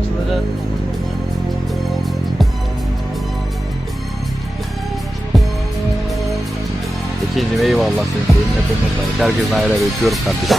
balıkçılara Ekincim eyvallah senin de eline koluna. Herkesin ayrı ayrı öpüyorum kardeşim.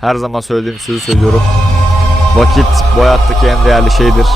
Her zaman söylediğim sözü söylüyorum. Vakit bu hayattaki en değerli şeydir.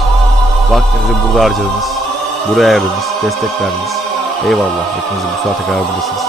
Vaktinizi burada harcadınız. Buraya ayırdınız. Destek verdiniz. Eyvallah. Hepinizi bu saate kadar buradasınız.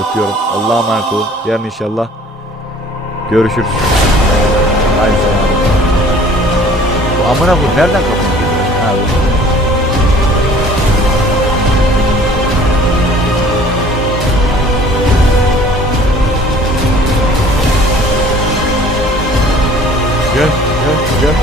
Öpüyorum. Allah'a emanet olun. Yarın inşallah görüşürüz. Aynı zamanda. Bu amına bu nereden kapatıyor? Ha, bu. Gel, gel, gel.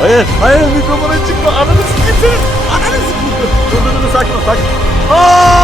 Hayır, hayır mikrofona çıkma. Ananı sikeyim senin. Ananı sikeyim. Dur, dur, dur, sakin ol, sakin. Ay!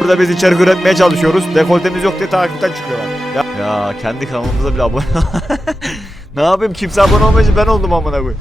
Burada biz içerik üretmeye çalışıyoruz. Dekoltemiz yok diye takipten çıkıyorlar. Ya, ya kendi kanalımıza bile abone Ne yapayım kimse abone olmayınca ben oldum amına koyayım.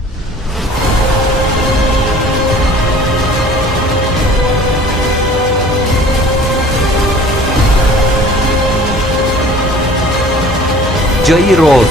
Cairoz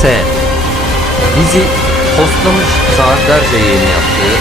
S bizi postlamış saatlerce yayın yaptığı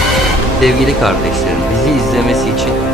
sevgili kardeşlerim bizi izlemesi için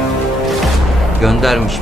göndermiş.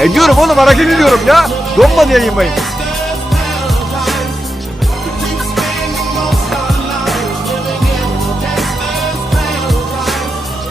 Ediyorum oğlum hareket ediyorum ya. Donma diye yayınlayın.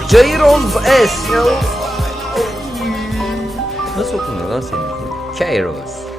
Cairoz S Nasıl okunuyor lan senin? Cairoz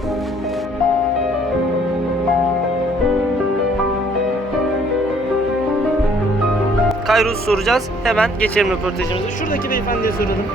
Kayros'u soracağız. Hemen geçelim röportajımıza. Şuradaki beyefendiye soralım.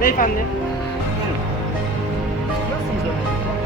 Beyefendi.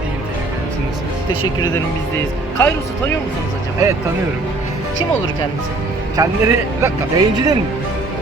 İyiyim teşekkür ederim. Siz nasılsınız? Teşekkür ederim bizdeyiz. Kayros'u tanıyor musunuz acaba? Evet tanıyorum. Kim olur kendisi? Kendileri bir dakika yayıncı değil mi?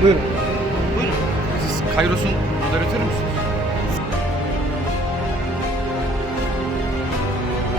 Buyurun. Buyurun. Siz Kayros'un moderatörü müsünüz?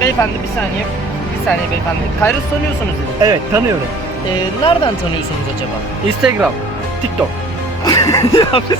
Beyefendi bir saniye. Bir saniye beyefendi. Kayros tanıyorsunuz dedim. Evet tanıyorum. Ee, nereden tanıyorsunuz acaba? Instagram, TikTok. ya biz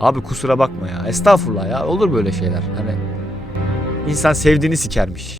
Abi kusura bakma ya. Estağfurullah ya. Olur böyle şeyler. Hani insan sevdiğini sikermiş.